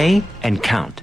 Play and count.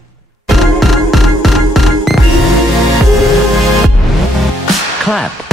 Clap.